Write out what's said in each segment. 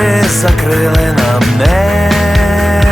хмари закрили нам небо,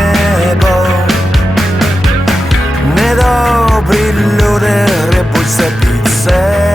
недобрі люди рибуться під себе,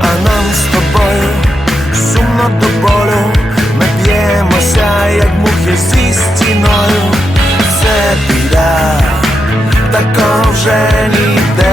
а нам з тобою сумно до болю, ми б'ємося, як мухи зі стіною, це біда, такого вже ніде.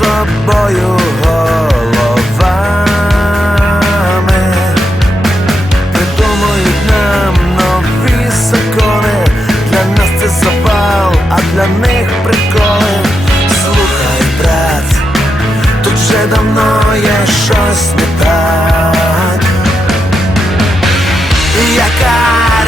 Собою головами, придумують нам нові закони. Для нас це запал, а для них приколи. Слухай, брат, тут вже давно є щось не так. Яка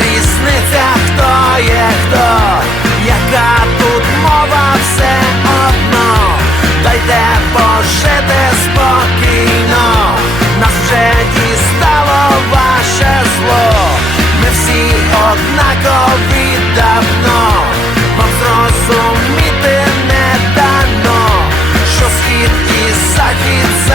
різниця, хто є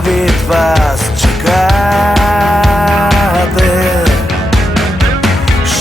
від вас чекати.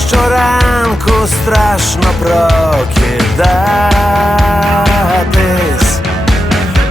Щоранку страшно прокидатись,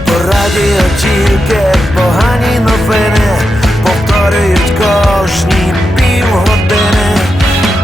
по радіо тільки погані новини повторюють кожні півгодини,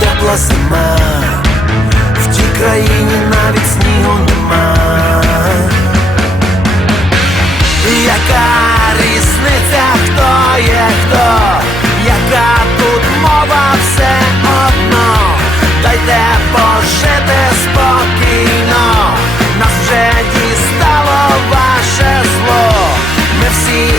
тепла зима. В тій країні навіть снігу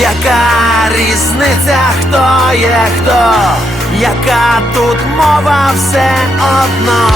Яка різниця, хто є хто, яка тут мова все одно,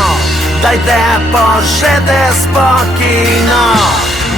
дайте пожити спокійно,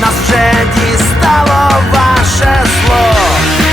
нас вже дістало ваше зло,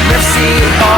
ми всі.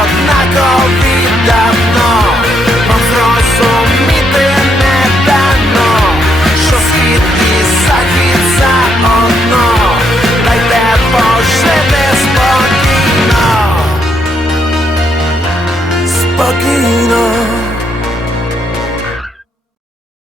の